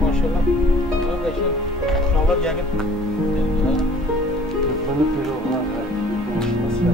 Maşallah. Krallar yəqin. Bunu bir oğlan var. Böyle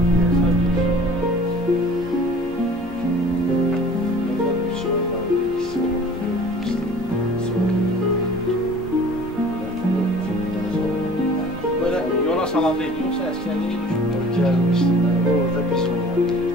yola salandaydı yoksa eskilerden iyi düşünmüyor. Gelmişti. Orada biz oynardık. Şey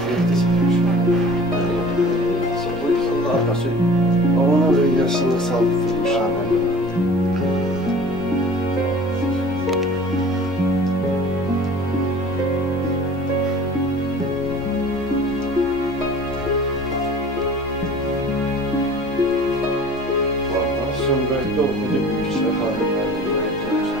özellikle okulda büyükçe harflerle öğretmenler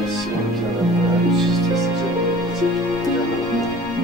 Nasıl kenarlar yüzsüz testice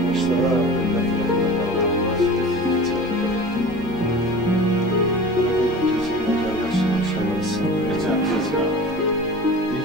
Başlara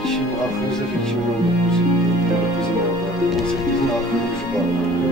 Kim aklınızda ki 2019 yılında bizim evlerde 18'in aklında bir şu bağlamda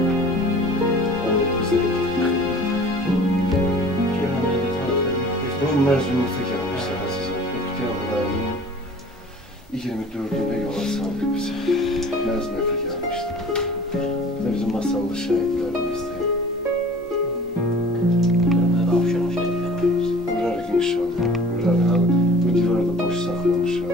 19'da bir 40 Bunlar cümlesi 24'ünde yola saldık bizi. Mezuniyete gelmişler. Bir de bizim masallı şehitlerimizdi.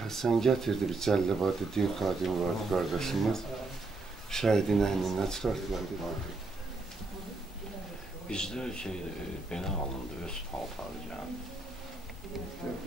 Həsən gətirdi bir Cəlləbadı din xadimi vardı qardaşımız. Şəhidin əhlindən çıxartdılar. Bizdə şey e, belə alındı, öz paltarı gəldi.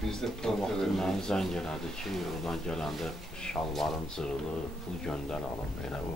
Bizdə O vaxt paltar mənə zəng elədi ki, oradan gələndə şalvarım cırılı, pul göndər alım. Elə o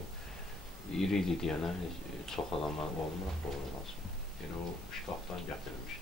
iri idi deyənə e, çox adamlar olmur, qoyulmasın. Yəni o şkafdan gətirilmiş.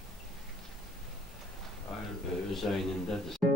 Hayır,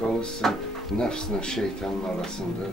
qalırsın nəfslə şeytanın arasında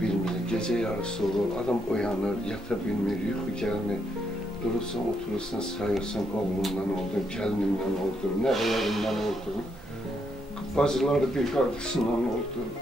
bilmir. Gecə yarısı olur, adam oyanır, yata bilmir, yuxu gəlmir. Durursan, oturursan, sayırsan, oğlumdan oldum, gəlinimdən oldum, nəvələrimdən oldum. Bacıları bir qardaşından oldum,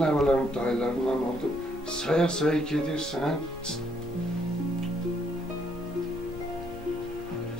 nəvələrim dayılarından oldum. Saya-saya gedirsən,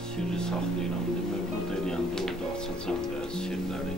Sirri saxlayıram demək, burada eləyəndə orada açacam bəzi sirləri.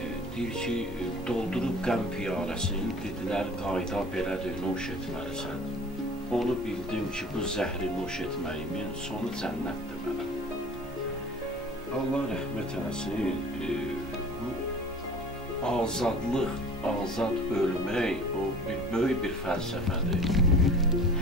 E, deyir ki, e, doldurub qəm piyaləsini, dedilər, qayda belədir, nuş etməlisən. Onu bildim ki, bu zəhri nuş etməyimin sonu cənnətdir mənə. Allah rəhmət eləsin, e, bu azadlıq, azad ölmək, o bir böyük bir fəlsəfədir.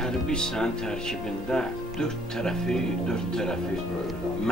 Hərbi sənin tərkibində dörd tərəfi, dörd tərəfi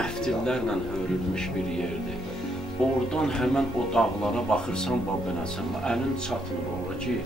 məftillərlə hörülmüş bir yerdir. Oradan həmən o dağlara baxırsan, babenəsən, əlin çatmır ora ki,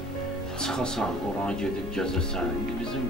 çıxasan, oraya gedib gəzirsən. İndi bizim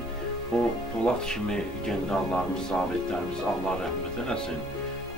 o Polad kimi generallarımız, zabitlərimiz, Allah rəhmət eləsin,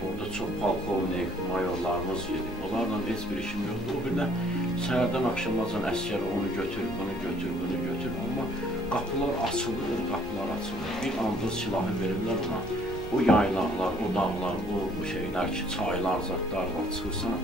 orada çox polkovnik, mayorlarımız gedib. Onlarla heç bir işim yoxdur. O bir də səhərdən axşamacan əskər onu götür, bunu götür, bunu götür. Amma qapılar açılır, qapılar açılır. Bir anda silahı verirlər ona. O yaylaqlar, o dağlar, o şeylər ki, çaylar, zadlar var, çıxırsan,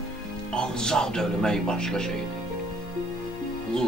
azad ölmək başqa şeydir. Bu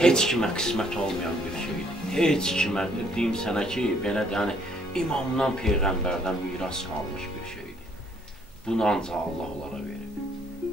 heç kimə qismət olmayan bir şeydir. Heç kimə deyim sənə ki, belə də yəni imamdan, peyğəmbərdən miras qalmış bir şeydir. Bunu ancaq Allah onlara verib.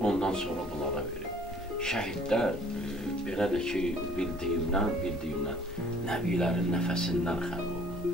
Ondan sonra bunlara verib. Şəhidlər e, belə də ki, bildiyimdən, bildiyimdən nəbilərin nəfəsindən xəlq olub.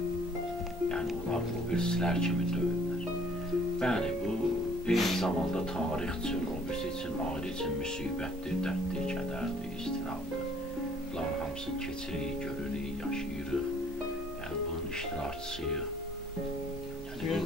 Yəni onlar o birisilər kimi döyürlər. Bəli, bu eyni zamanda tarix üçün, o birisi üçün, aile üçün müsibətdir, dərddir, kədərdir, istirabdır. Bunların hamısını keçirik, görürük, yaşayırıq. Yəni bunun iştirakçısıyıq. Yəni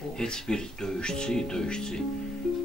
bu heç bir döyüşçü, döyüşçü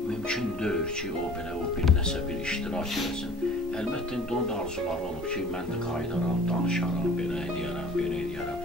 mümkün deyil ki, o belə o bir nəsə bir iştirak eləsin. Əlbəttə indi onun da arzuları olub ki, mən də qayıdaram, danışaram, belə eləyərəm, belə eləyərəm.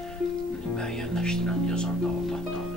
Müəyyənləşdirən yazan da Allahdadır.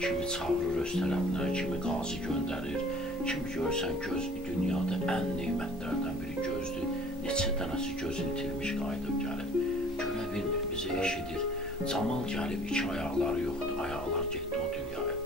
Kimi çağırır öz tərəfinə, kimi qazi göndərir. Kimi görsən göz dünyada ən nemətlərdən biri gözdür. Neçə dənəsi gözünü itirmiş qayıdıb gəlib. Görə bilmir, bizi eşidir. Camal gəlib, iki ayaqları yoxdur, ayaqlar getdi o dünyaya.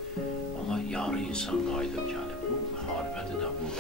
Amma yarı insan qayıdıb gəlib. Bu müharibədir də bu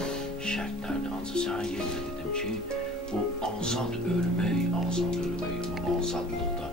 şərtlərdir. Ancaq sənə yenə dedim ki, bu azad ölmək, azad ölmək, azadlıqda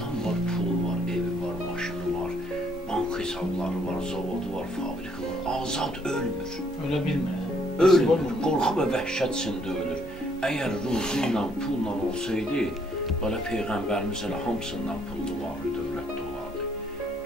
adam var, pulu var, evi hesabları var, zavodu var, fabrika var. Azad ölmür. Ölə bilmir. Ölmür, qorxu və vəhşət içində ölür. Əgər ruzu ilə, pulla olsaydı, belə Peyğəmbərimiz elə hamısından pullu varlı dövlətdə olardı.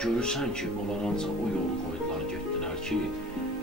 Görürsən ki, onlar ancaq o yolu qoydular, getdilər ki,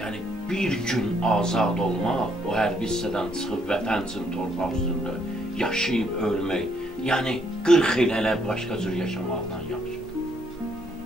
yəni bir gün azad olmaq, o hərbi hissədən çıxıb vətən üçün torpaq üstündə yaşayıb ölmək, yəni 40 il elə başqa cür yaşamaqdan yaxşıdır.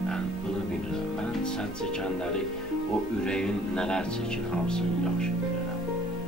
Yəni bunu bilirəm. Sən çəkənləri, o ürəyin nələr çəkir, hamısını yaxşı bilirəm.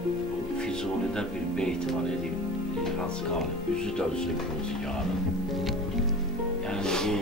Bu Füzulidə bir beyt var, edir, Hacı qalib, üzü dözür ruzigarın. Yəni bu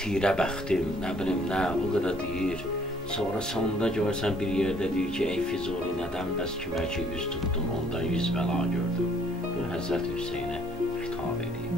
tirə bəxtim, nə bilim nə, o qədər deyir. Sonra sonunda görsən bir yerdə deyir ki, ey Füzuli nədən bəs kimə ki üz tutdum, ondan yüz bəla gördüm. Bu Həzrət Hüseynə xitab edir.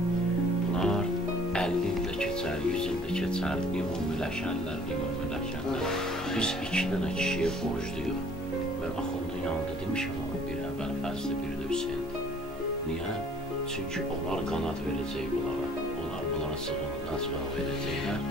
Bunlar 50 ildə keçər, 100 ildə keçər, ümumləşərlər, ümumləşərlər. Biz iki dənə kişiyə borcluyuq. Mən Axundun yanında demişəm ona bir əvvəl fəzli, biri də Hüseyndir. Niyə? Çünki onlar qanad verəcək bunlara. Onlar bunlara sığınmaz və verəcəklər,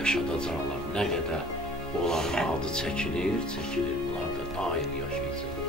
yaşadacaqlar. Nə qədər onların adı çəkilir, çəkilir. Bunlar da daim yaşayacaq.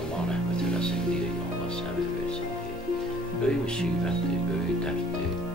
Allah rəhmət eləsin deyə, Allah səbir versin deyə. Böyük müsibətdir, böyük dərddir.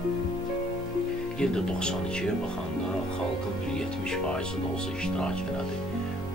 Yenə də 92-yə baxanda xalqın bir 70% də olsa iştirak elədi.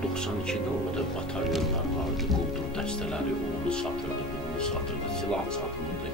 92-də orada batalyonlar vardı, quldur dəstələri, onu satırdı, bunu satırdı, silah satılırdı.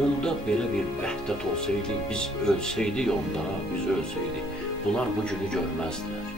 Onda belə bir vəhdət olsaydı, biz ölsəydik onda, biz ölsəydik, bunlar bu günü görməzdilər.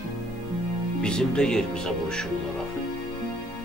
Bizim də yerimizə vuruşurlar axı.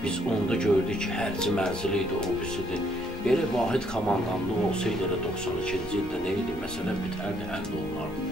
Biz onda gördük ki, hərci mərzili idi, o birisidir. Belə vahid komandanlıq olsaydı elə 92-ci ildə nə idi, məsələ bitərdi, həll olunardı.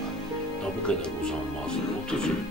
Da bu qədər uzanmazdı, 30 il.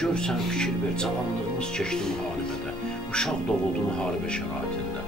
Görsən, fikir ver, cavanlığımız keçdi müharibədə, uşaq doğuldu müharibə şəraitində.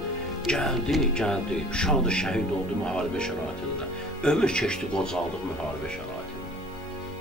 Gəldi, gəldi, uşaq da şəhid oldu müharibə şəraitində. Ömür keçdi, qocaldıq müharibə şəraitində.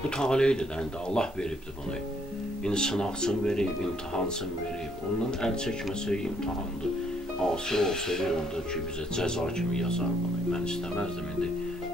Bu taleydir də, indi Allah veribdi bunu. İndi sınaqsın verib, imtihansın verib. Ondan əl çəkməsək imtihandır. Asi olsaydı onda ki, bizə cəza kimi yazar bunu. Mən istəməzdim indi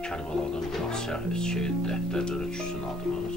Kərbaladan qıraq səhv şey, dəftərlərə düşsün adımız.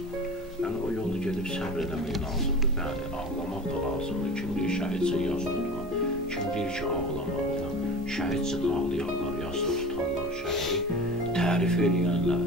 Yəni o yolu gedib səbr eləmək lazımdır. Bəli, ağlamaq da lazımdır. Kim deyir şəhidsin yas tutma. Kim deyir ki, ağlamaq olar. Şəhidsin ağlayanlar, yasda tutanlar, şəhidi tərif eləyənlər.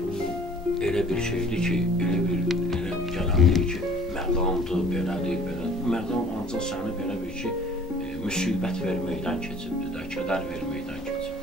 Bu elə bir şeydir ki, elə bir elə gələndir ki, məqamdır, belədir, belədir. Bu məqam ancaq səni belə bir ki, müsibət verməkdən keçibdir də, kədər verməkdən keçib.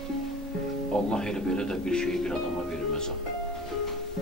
Allah elə belə də bir şey bir adama verməz axı.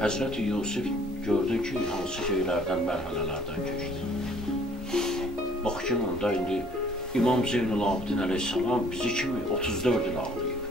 Həzrəti Yusuf gördü ki, hansı şeylərdən, mərhələlərdən keçdi. Bax ki, onda indi İmam Zeynul Abidin əleyhissalam bizi kimi 34 il ağlayıb.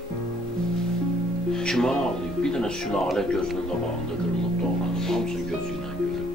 Kimə ağlayıb? Bir dənə sülalə gözünün qabağında qırılıb, doğranıb, hamısını gözü ilə görür.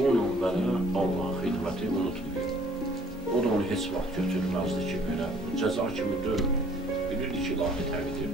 Onun belə Allah xidməti unutmuyor. O da onu heç vaxt götürməzdi ki, belə cəza kimi döyür. Bilirdi ki, ilahi təqdirdir.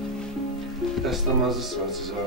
Dəstəmazı sıraçız ha.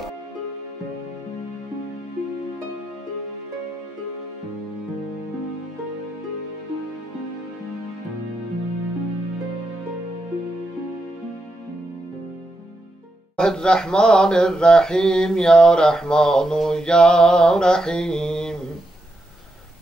الرحمن الرحیم یا رحمان و یا رحیم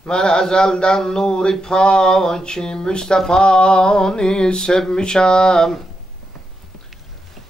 من از الدن نوری پاکی مستفانی سب میشم.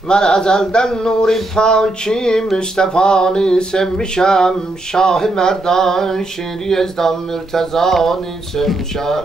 من از الدن نوری پاکی مستفانی سب میشم. شاه مردان شیری از مرتزانی سب میشم.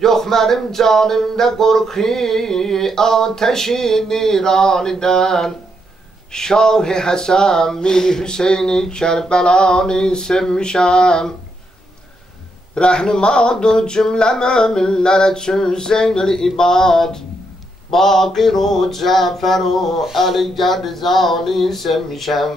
یخ منم جانم ده گرخی آتشی نیرانی دن شاه حسن می حسینی کربلانی سب میشم. Rəhnumadır cümlə möminlərə üçün Zeynül ibad. Baqir o Cəfər o Əli Gərzani sevmişəm.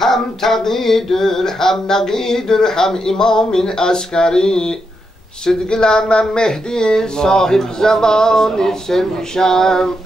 Həm təqidir, həm nəqidir, həm imamin əskəri. Sidqilə mən Mehdi sahib zamanı sevmişəm.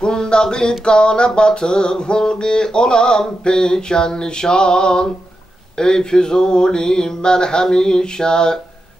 Qundağı qana batıb hulqi olan peykən nişan Ey Füzuli mən həmişə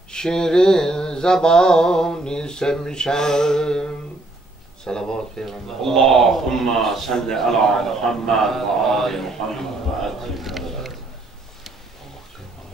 şirin zəbani sevmişəm Salavat Peyğəmbər Allahumma salli ala Muhammed və ali Muhammed və əcil.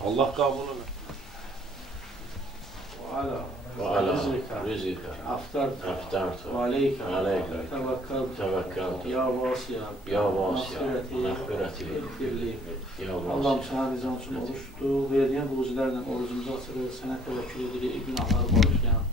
Allah qəbul edir. وعلى Və ala رزقك rizqə. أفطرت Əftərtə. وعليك عليك. توكلت Təvəkkəltə. يا واسع Ya vasiyə. مغفرتي Məğfirəti. اغفر لي Ya Allah'ım vasiyə. sana rızan için oruç tuttuk. Verdiğin bu ruzilerle orucumuzu açırız. Sana tevekkül edirik. Günahları bağışlayan.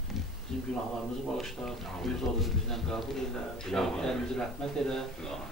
Bizim günahlarımızı bağışla. Yüz olur bizden kabul eyle. Şehitlerimizi rahmet eyle.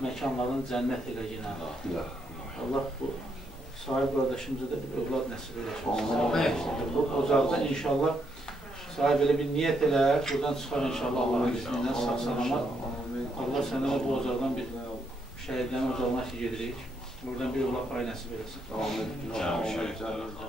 Mekanların cennet eyle yine. Allah bu sahip kardeşimize de bir evlat nasip eylesin. Bu ocakta inşallah sahip böyle bir niyet eyle. Buradan çıkar inşallah Allah'ın izniyle sağ salamat. Allah da bu ocaktan bir şehitlerin ocağına gedirik. Buradan bir evlat payı nasip eylesin.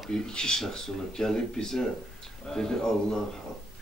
Bir iki şəxs olub gəlib bizə dedi Allah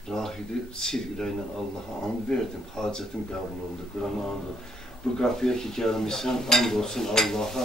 Rahidi sil ürəklə Allaha and verdim, hacətim qəbul oldu, Qurana and oldu. Bu qapıya ki gəlmişsən, and olsun Allaha.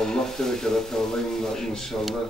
Allah təvəkkələ təala inşallah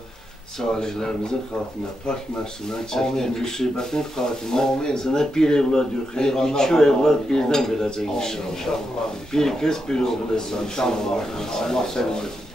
salihlərimizin xatirinə, pak məhsulların çəkdiyi Amin. müsibətin xatirinə sənə bir evlad yox, Eyvallah. iki evlad birdən verəcək inşallah. Bir qız, bir oğul evlad İnşallah. Allah inşallah. sevinsin.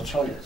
Açar ya.